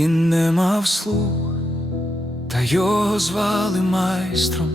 не мав слух, та його звали майстром,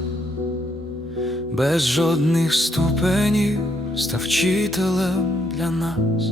без жодних ступенів став вчителем для нас,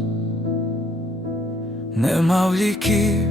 не мав ліків,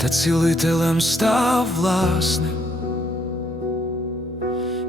та цілителем став власним.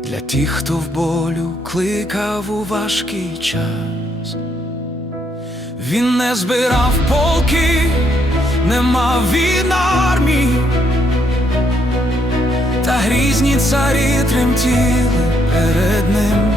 Для тих, хто в болю кликав у важкий час. Він не збирав полки, не мав він армії, та грізні царі тремтіли перед ним,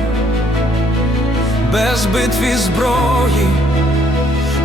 без битві зброї,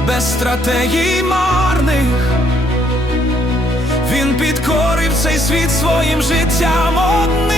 без стратегій марних. Він підкорив цей світ своїм життям одним.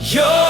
Його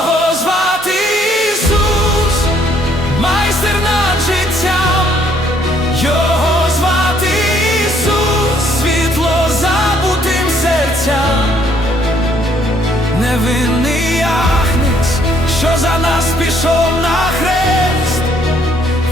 пішов на хрест,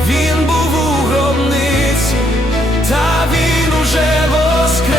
він був у гробниці, та він уже воскрес.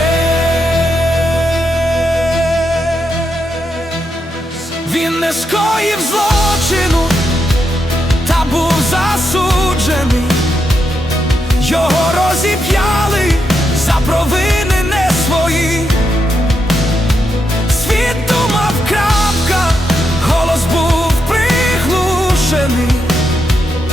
Він не скоїв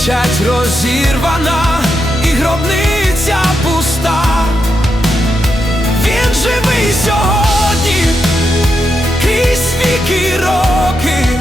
печать розірвана і гробниця пуста. Він живий сьогодні, крізь віки роки,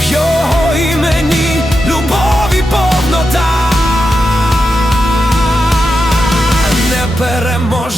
в його імені любові повнота.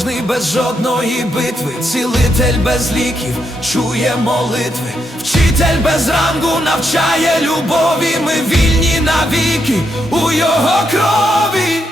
Непереможний без жодної битви, цілитель без ліків, чує молитви, вчитель без рангу навчає любові, ми вільні навіки у його крові,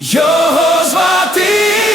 його звати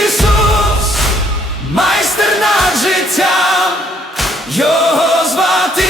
Ісус, майстер над життям, його звати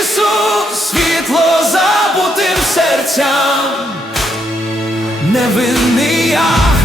Ісус, світло забутим серцям. Невинний ягнець,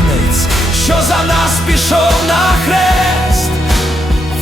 що за нас пішов на хрест,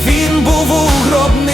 він був у гробниці.